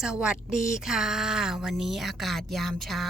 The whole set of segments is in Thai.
สวัสดีค่ะ วันนี้อากาศยามเช้า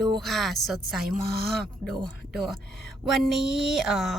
ดูค่ะ สดใสมากดูดูวันนี้เอ่อ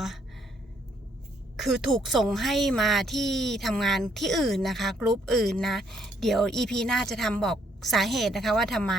คือถูกส่งให้มาที่ทำงานที่อื่นนะคะกลุ่มอื่นนะ เดี๋ยว EP หน้าจะทำบอกสาเหตุนะคะว่าทำไม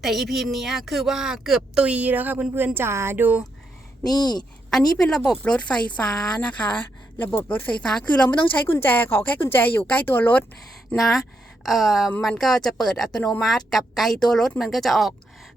แต่ EP เนี้คือว่าเกือบตุยแล้วค่ะเพื่อนๆจ๋าดู นี่อันนี้เป็นระบบรถไฟฟ้านะคะ ระบบรถไฟฟ้าคือเราไม่ต้องใช้กุญแจขอแค่กุญแจอยู่ใกล้ตัวรถนะ เอ่อมันก็จะเปิดอัตโนมัติ กับไกลตัวรถมันก็จะออก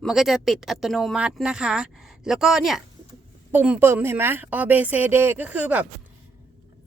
มันก็จะปิดอัตโนมัตินะคะ แล้วก็เนี่ยปุ่มเปิมเห็นไหมอเบเซเดก็คือแบบ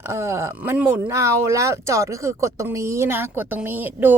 เอ่อมันหมุนเอาแล้วจอดก็คือกดตรงนี้นะ กดตรงนี้ดู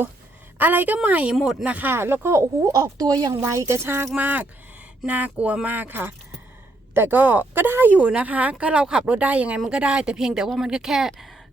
อะไรก็ใหม่หมดนะคะ แล้วก็โอ้โหออกตัวอย่างไวกระชากมาก น่ากลัวมากค่ะ แต่ก็ก็ได้อยู่นะคะ ก็เราขับรถได้ยังไงมันก็ได้ แต่เพียงแต่ว่ามันก็แค่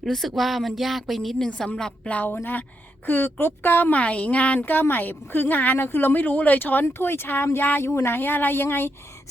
รู้สึกว่ามันยากไปนิดนึงสำหรับเรานะ คือกรุ๊ปก็ใหม่ งานก็ใหม่ คืองานนะคือเราไม่รู้เลยช้อนถ้วยชามยาอยู่ไหนอะไรยังไง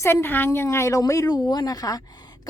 เส้นทางยังไงเราไม่รู้นะคะ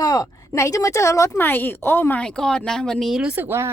ก็ไหนจะมาเจอรถใหม่อีกโอ้ my god นะ วันนี้รู้สึกว่า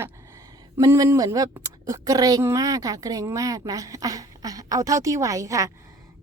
มันมันเหมือนแบบเออเกรงมากค่ะ เกรงมากนะอะอะเอาเท่าที่ไหวค่ะ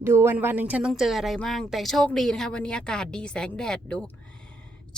ดูวันวันหนึ่งฉันต้องเจออะไรบ้าง แต่โชคดีนะคะ วันนี้อากาศดีแสงแดดดู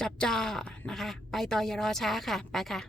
จับจ้านะคะ ไปต่ออย่ารอช้าค่ะ ไปค่ะ